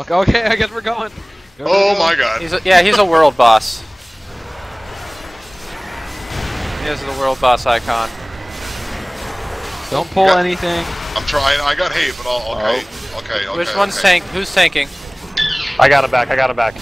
Okay, okay, I guess we're going. Go, go, Oh go. my god. He's a, yeah, he's a world boss. He has the world boss icon. Don't pull Got- anything. I'm trying. I got hate, but I'll, okay. Oh. Okay, okay. Which one's okay. tank? Who's tanking? I got him back. I got him back.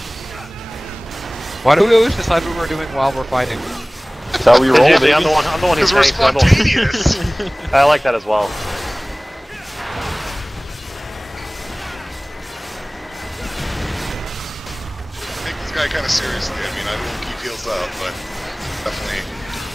Why do we always decide what we're doing while we're fighting? That's how we roll, Usually I'm the one. I'm the one who Because we're tanks. I'm the one- spontaneous. I like that as well. Guy kind of seriously. I mean, I will keep heals up, but definitely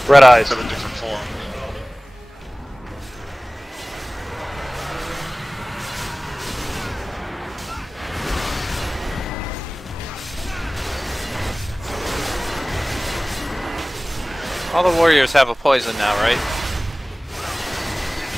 Red eyes. have a different form. All the warriors have a poison now, right?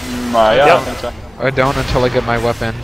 Mm, uh, yeah, Yep. I think so. I don't until I get my weapon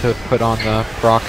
to put on the proc.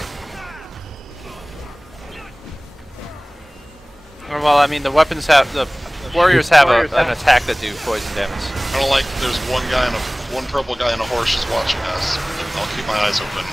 Well, I mean, the weapons have the warriors have a, an attack that do poison damage. I don't like there's one guy on a one purple guy on a horse just watching us. I'll keep my eyes open.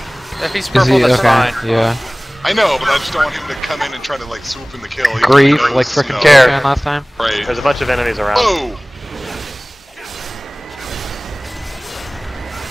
If he's purple, he that's okay? fine. Yeah. I know, but I just don't want him to come in and try to like swoop in the kill. even Grief, though like freaking you know, Care. Fan last time. Right. There's a bunch of enemies around. Oh!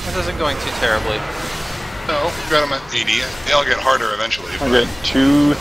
This isn't going too terribly. No, we got him at 80. They'll get harder eventually. I But get two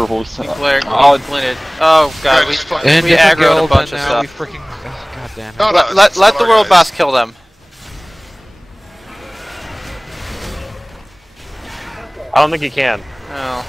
purples. Blair, Oh, glinted. Oh god, Yeah, we, just fuck- we aggroed a bunch of now we stuff. freaking. oh, God damn it. No, no, Let, let, let the world guys. boss kill them. I don't think he can. Oh.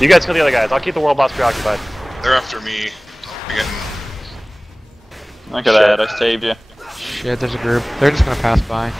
You guys kill the other guys. I'll keep the world boss preoccupied. They're after me. They're getting. Look at that, I saved you. Shit, there's a group. They're just gonna pass by.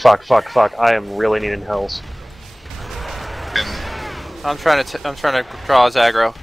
Fuck, fuck, fuck. I am really needing hills. Getting I'm trying to t I'm trying to draw his aggro.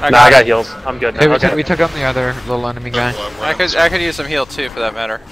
I nah, I got it. heals. I'm good. Hey, we, okay. took, we took out the other little enemy guy. I could I could use some heal too, for that matter.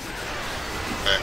Okay.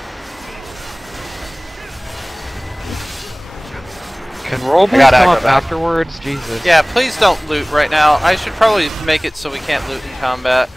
Can roleplay got come up back. afterwards? Jesus. Yeah, please don't loot right now. I should probably make it so we can't loot in combat.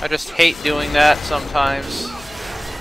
I just hate doing that sometimes.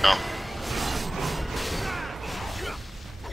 No.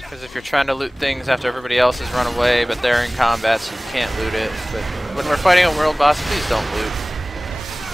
Because if you're trying to loot things after everybody else has run away, but they're in combat, so you can't loot it. But when we're fighting a world boss, please don't loot.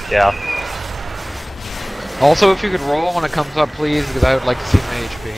Yeah. Also, if you could roll when it comes up, please, because I would like to see my HP.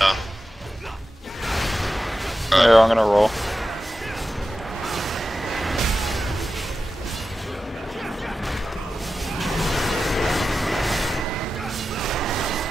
No. Uh. Here, I'm gonna roll.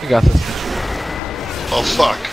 You got this. Oh fuck.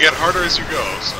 You get harder as you go, so.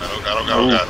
Oh god, oh god, oh god.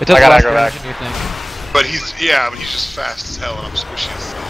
It does I got less aggro damage back. you think. But he's, yeah, but he's just fast as hell and I'm squishy as hell.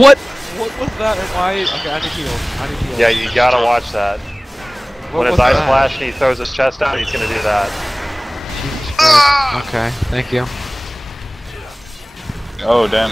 What? What was that and why? Okay, I need heal. I need heal. Yeah, you gotta watch that. What when his eyes that? flash and he throws his chest out, he's gonna do that. Jesus Christ. Ah! Okay, thank you. Oh, damn.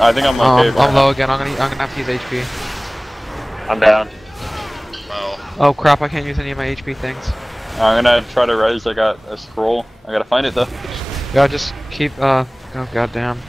I think I'm Um, okay. for I'm low again. I'm gonna I'm gonna have to use HP. I'm down. Well, Oh crap! I can't use any of my HP things. I'm gonna try to res. I got a scroll. I gotta find it though. Yeah, just keep. Uh. Oh goddamn.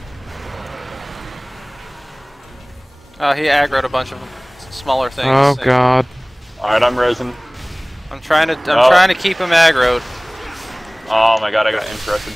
Uh, he aggroed a bunch of smaller things. Oh god. Alright, I'm resing. I'm trying to I'm No. trying to keep him aggroed. Oh my god, I got interrupted.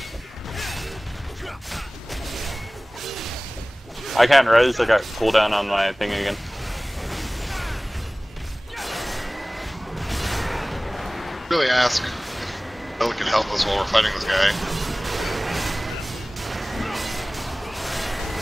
I can't res. I got cooldown on my thing again. really ask if Bill can help us while we're fighting this guy.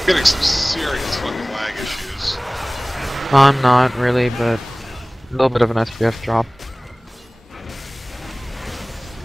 Getting some serious fucking lag issues. I'm not really, but a little bit of an SPF drop.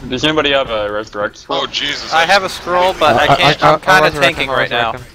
Does anybody have a resurrect scroll? Oh Jesus! I have a scroll, but I can't. I- I'm kind of tanking right now. resurrect.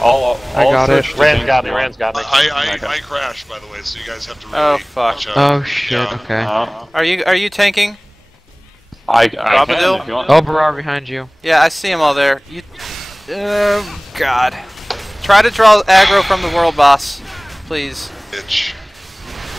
All, all I got it. switch to Rand's tank got me. Rand's got me. I I, I crashed by the way, so you guys have to really Oh, fuck. watch out. Oh shit. Yeah. Okay. Uh, Are you are you tanking? I, I can Robadil? if you want. Oh, Barar behind you. Yeah, I see him all there. You. Oh God. Try to draw aggro from the world boss, please. Bitch.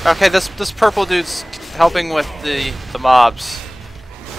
Okay, this this purple dude's helping with the the mobs.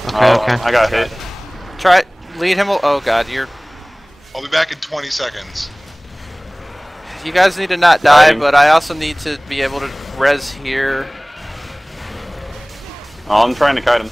Okay, Oh, okay. I got hit. Try lead him. Oh God, you're. I'll be back in 20 seconds. You guys need to not die, Dying. but I also need to be able to res here. Oh, I'm trying to kite him.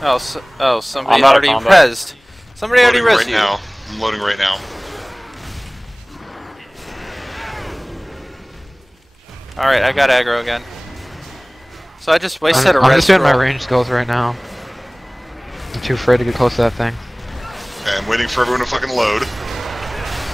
Oh, so, oh, somebody I'm already combat. rezzed. Somebody already loading rezzed right you. now. I'm loading right now. All right, I got aggro again. So I just wasted I'm, a I'm just doing my range skills right now. I'm too afraid to get close to that thing. Okay, I'm waiting for everyone to fucking load.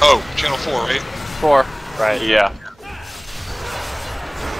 Oh, channel 4, right? Four. Right. Yeah.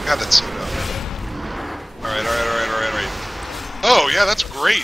God, that's Oh, yeah, that's great.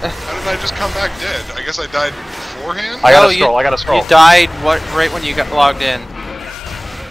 How did I just come back dead? I guess I died beforehand? I got Oh, a you- scroll. I got a scroll. You died what, right when you got logged in.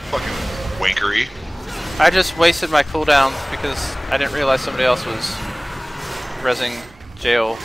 Fucking wankery. I just wasted my cooldown because I didn't realize somebody else was resing jail.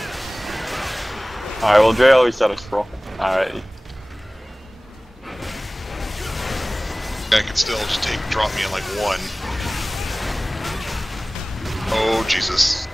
Alright, well, Jay always set a scroll. Alright. I could still just take drop me in like one. Oh Jesus.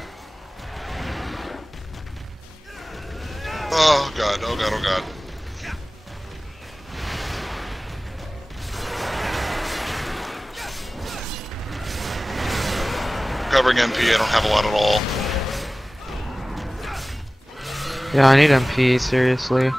Oh god, oh god, oh god. Covering MP, I don't have a lot at all. Yeah, I need MP, seriously.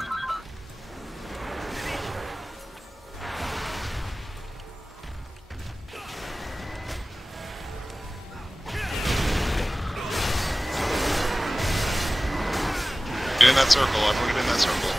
Get in that circle, everyone get in that circle.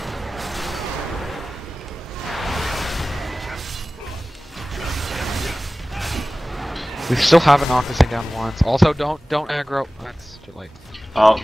We still haven't knocked this thing down once. Also, don't don't aggro. That's too late. Oh,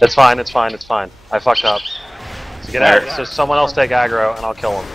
It's fine. It's fine. It's fine. I fucked up. So get Alright. out. So someone else take aggro, and I'll kill him.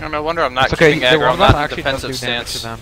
And no wonder I'm not It's okay. keeping aggro. I'm not in actually does do defensive damage to stance. them.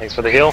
Thanks for the heal.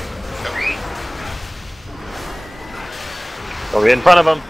Don't get in front of him.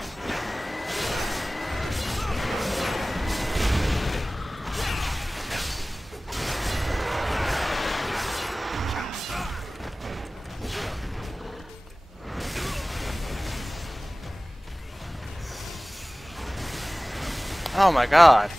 Oh my god.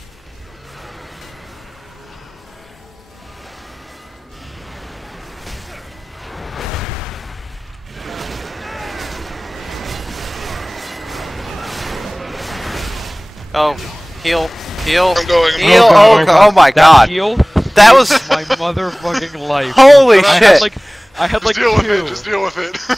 Oh, heal, heal, I'm going, I'm heal. Oh, going. Oh, oh, my god. That heal That was my motherfucking life. Holy I shit. had like I had Just like deal with it, just deal with it.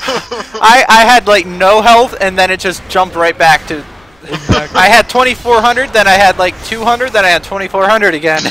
I I had like no health and then it just jumped right back to Exactly. I had 2400 then I had like 200 then I had 2400 again.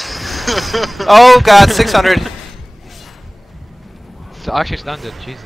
oh god, 600. So actually stunned it. Jesus.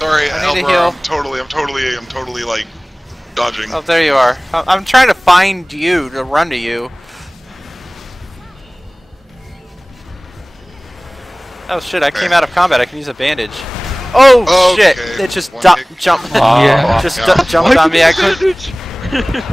Sorry, I need a Albro, heal. I'm totally, I'm totally, I'm totally like dodging. Oh, there you are. I- I'm trying to find you to run to you. Oh shit, I came out of combat. I can use a bandage. Oh Okay, shit, it just one du- kick. jumped. Yeah. just Yeah. du- jumped on me. I couldn't.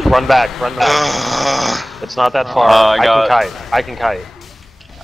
Run back. Run back. Ugh. It's not that far. Uh, I I, got- can kite. I can kite.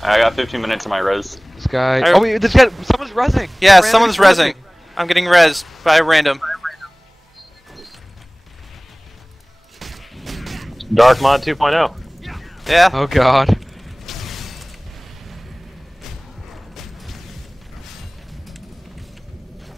I got 15 minutes of my res. This guy. I- Oh wait, this guy. Someone's rezzing. Yeah, Randomly someone's rezzing. I'm getting rezzed by random. Dark Mod 2.0. Yeah. Oh god.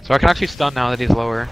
So I can actually stun now that he's lower.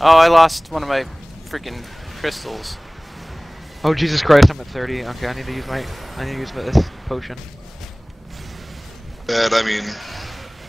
Oh, I lost one of my freaking crystals. Oh Jesus Christ, I'm at 30. Okay, I need to use my I need to use this potion. That I mean,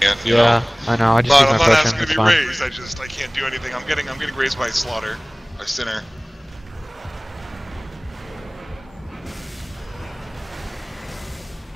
yeah, you Yeah, know. I know. I just But use I'm my not potion. asking to be fine. raised. I just, I can't do anything. I'm getting, I'm getting raised by slaughter, by sinner.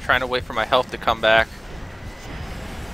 Trying to wait for my health to come back.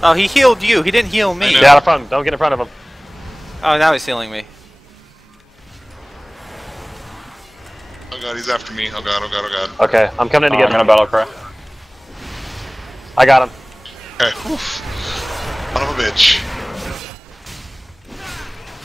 Oh, he healed you. He didn't heal me. Get out in front of him. Don't get in front of him. Oh, now he's healing me. Oh god, he's after me. Oh god, oh god, oh god. Okay, I'm coming in to Oh, get I'm gonna battle cry. I got him. Okay. Oof. Son of a bitch.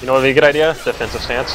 You know what would be a good idea? Defensive stance.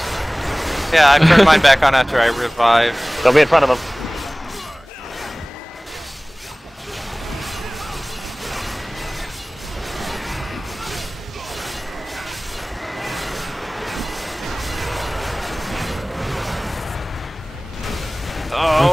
Yeah, I turned mine back on after I revive. Don't be in front of him.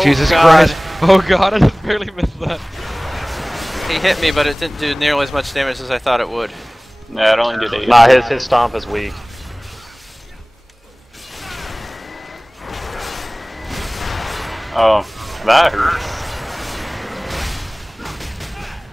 Oh, Jesus God. Christ. Oh god, I just barely missed that. He hit me, but it didn't do nearly as much damage as I thought it would. Yeah, it only did eight. Nah, his his stomp is weak. Oh, that hurts.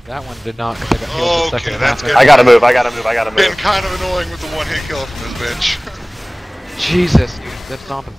That one did not because I got healed the second that's good. I gotta move. I gotta move. I gotta move. Been kind of annoying with the one hit kill from this bitch. Jesus, dude, that stomp is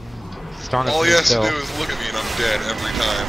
strong as All he me has still. to do is look at me and I'm dead every time.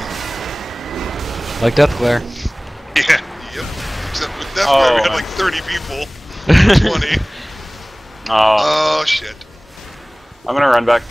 Like Death Glare. Yeah, yep. Except with Death Oh. Glare, we had like 30 people. 20. Oh, Oh shit. I'm gonna run back.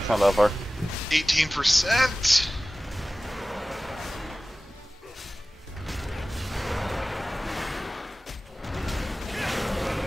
It's not that far. 18%.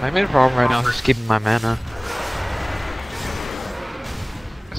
My main problem right now is just keeping my mana.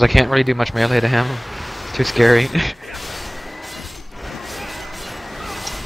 Because I can't really do much melee to him. It's too scary.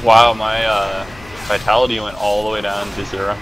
Wow, my uh, vitality went all the way down to zero.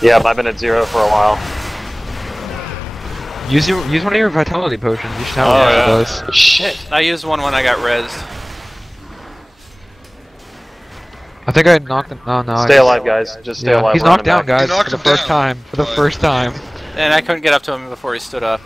Yeah, I've been at zero for a while. use your use one of your vitality potions. You should have Oh, one yeah. of those. Shit. I used one when I got rezzed. I think I knocked him. No, no. Stay I, alive, guys. Just stay Yeah, alive. he's knocked down, back. guys, knocked for the first down, time. For the first time. And I couldn't get up to him before he stood up.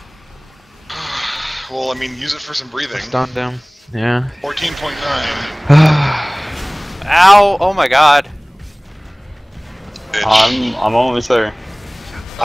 Well, I mean, use it for some breathing. Stunned him. Yeah. 14.9. Ow! Oh my god. Bitch. I'm I'm almost there. All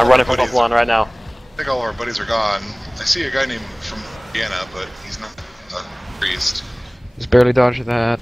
I'm our running from buddies- Buffalo right now. I think all our buddies are gone. I see a guy named from Vienna, but he's not a priest. Just barely dodged that.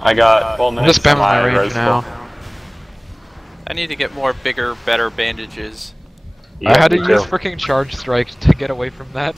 I got 12 I'm just spamming my range res now. I need to get more bigger, better bandages. Yeah, I had to me use freaking charge strike to get away from that.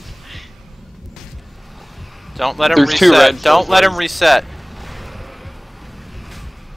Don't let him There's reset. Don't let him reset.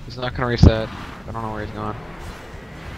He's not gonna reset. I don't know where he's gone.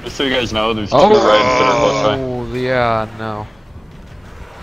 Just so you guys know, there's two reds that are close by. oh, yeah, no.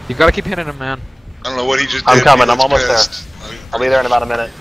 You gotta keep hitting him, man. I don't know what he just I'm did. coming, I'm looks almost there. pissed. I'll be there in about a minute.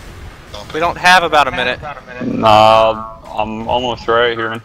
We don't have about a minute. Nah, I'm almost right here. man.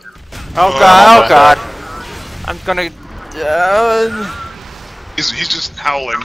Oh Oh, god! Oh god! I'm gonna. Uh, He's, he's just howling.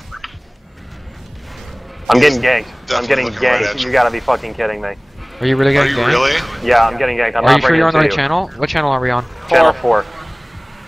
I'm getting ganked. I'm getting looking right ganked. you. You gotta be fucking kidding me. Are you really Are getting you ganked? really? Yeah, I'm getting ganked. I'm Are not you sure you're on the right you. channel? What channel are we on? Channel Four. 4.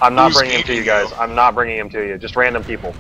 I'm not Who's bringing him to you guys. you? I'm not bringing him to you. Just random people.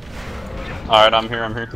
Alright, I'm here, I'm here.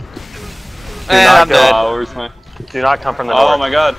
and not I'm go dead. Uh, where's my... Do not come from the Oh north. my god.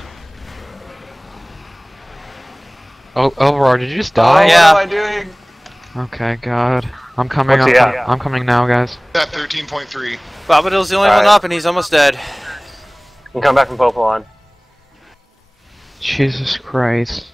Oh, Overar, did you just Oh, die? yeah. What am I doing? Okay, God. I'm coming. What's I'm, at? I'm coming now, guys. At 13.3. Bobadil's the only Alright. one up, and he's almost dead. I'm coming back from Popo on. Jesus Christ.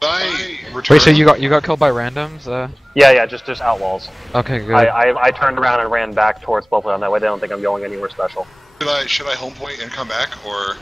I return. Wait, so you got you got killed by randoms? Uh, Yeah, yeah, just just outlaws. okay, good. I, I I turned around and ran back towards Popo on that way. They don't think I'm going anywhere special. Should I should I home point and come back or?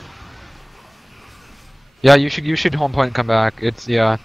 yeah, you should you should home point and come back. It's yeah.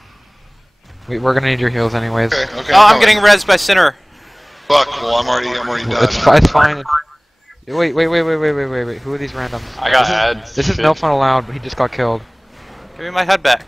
We, are gonna need your heals anyways. Okay, okay, oh, I'm, I'm getting rezzed by Sinner. Fuck, well, I'm already, I'm already dead. It's, it's fine. Wait, wait, wait, wait, wait, wait, wait, wait. Who are these randoms? I got ads. This, ad, is no fun allowed, but he just got killed. Give me my HUD back.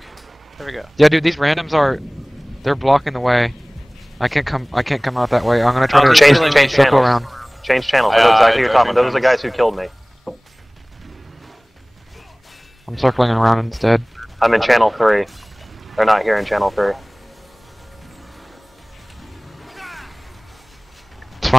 There we go. Yeah, dude, these randoms are... They're blocking the way. I can't come I can't come out that way. I'm gonna try oh, to change, change circle channels. around. Change channel. I know exactly what you're talking. Those are the guys who killed me. I'm circling around instead. I'm in channel 3. They're not here in channel 3.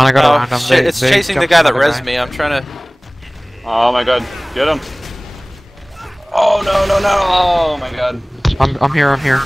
I got oh, they, it's they chasing the guy that res me. I'm trying to. Oh my god, get him! Oh no no no! Oh my god! I'm I'm here. I'm here.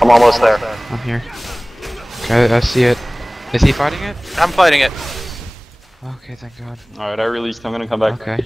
I'm almost, almost there. there. I'm here. Okay, I see it. Is he fighting it? I'm fighting it. Okay, thank God. All right, I released. I'm gonna come back. Okay.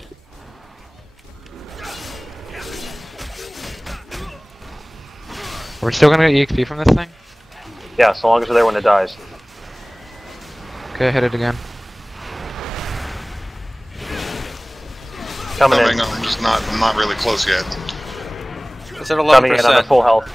We're still gonna get EXP from this thing? Yeah, so long as we're there when it dies. Okay, hit it again. Coming Coming, in. I'm just not. I'm not really close yet. It's at Coming in on a 11%. full health.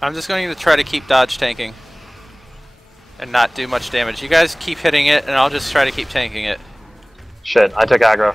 I'm just going to try to keep dodge tanking. And not do much damage. You guys keep hitting it, and I'll just try to keep tanking it. Shit, I took aggro.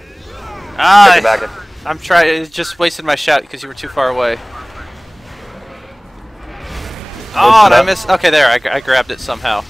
Ah! Take it. I'm trying. It just wasted my shot because you were too far away. Oh, I missed. Okay, there. I, I grabbed it somehow.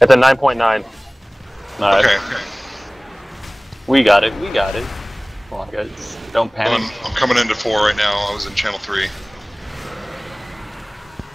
It's a 9.9. Nice. Okay, okay. We got it. We got it. Come on, guys. Don't I'm, panic. I'm coming into four right now. I was in channel three.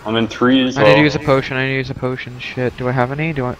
I'm in three as I well. need to use a potion, I need to use a potion. Shit, do I have any? Do I?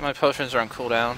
My potions are on cooldown.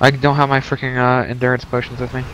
I don't have my freaking uh, endurance potions with me.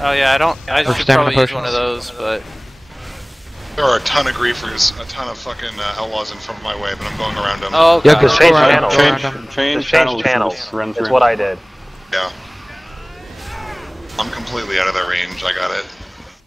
Oh yeah, I don't. I Or should stamina probably use one of those, but There are a ton of griefers, a ton of fucking uh, outlaws in front of my way, but I'm going around them. oh Yeah, because change go around, channels. go Change, change channels. change channels. and just Run It's through. what I did. Yeah. I'm completely out of their range. I got it.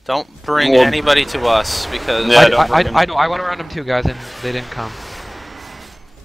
Don't bring Well- anybody to us because Yeah, I, don't I. I, I, I went around them too, guys, and they didn't come.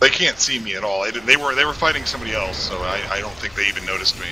They can't see me at all. I they were they were fighting somebody else, so I, I don't think they even noticed me.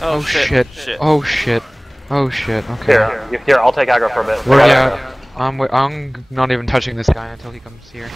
oh, Oh shit, shit. shit. Oh shit. Oh shit. Okay. Here, you- here, I'll take aggro for a bit. Where I are you got at? I'm, wi- I'm not even touching this guy until he comes here.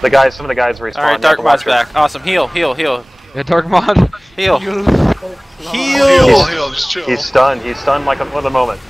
The guys, some of the guys respawn. All right, you Dark Mod's watch it. back. Awesome. Heal, heal, heal, Yeah, Dark Mod. heal, Heal. Heal, heal. heal, just chill. He's stunned. He's stunned like a, for the moment.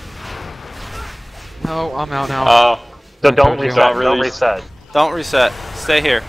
No, I'm out now. Uh, So don't told you. reset. Not Don't reset. Don't reset. Stay here.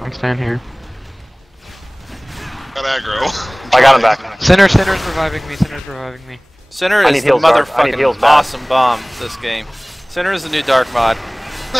I'm staying here. Got aggro. I got him back. Sinner, Sinner's reviving me. Sinner's reviving me. Sinner I is the heals, Dark. I need heals motherfucking bad. awesome bomb this game. Sinner is the new Dark Mod.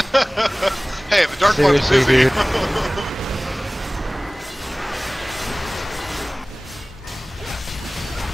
hey, the dark mod Seriously, busy. dude.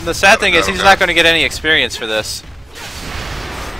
The sad thing is he's okay. not going to get any experience for this.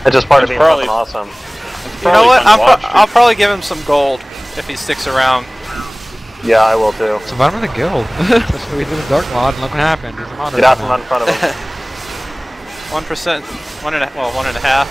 It's just part of It's being probably- awesome. You know what? I'll, pro- I'll probably give him some gold if he sticks around. Yeah, I will too. So invite him in the guild. That's what we did with Dark Mod, and look what happened. He's a modder Get out from in front of him. One percent, one and a well, one and a half.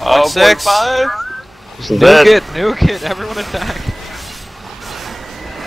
oh, six. 0.5? Just Dead. nuke it, nuke it, everyone attack.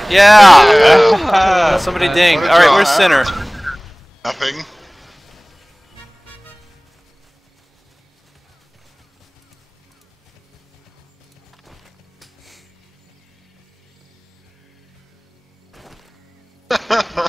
Yeah. Yeah. Somebody What dinged. a All right, draw, where's huh? Sinner?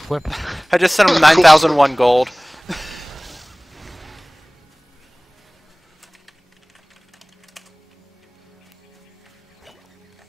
Nothing. Flip. I just sent him 9,001 gold.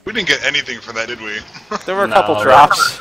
We didn't get anything for that, did we? There were a No, couple drops,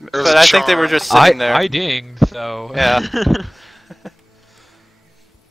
There was but a I think they were charm. just I, sitting there. I dinged, so. Yeah.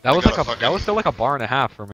that was like a a fucking- that was still like a bar and a half for me.